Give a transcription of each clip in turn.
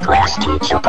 Class teacher.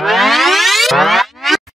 Bye.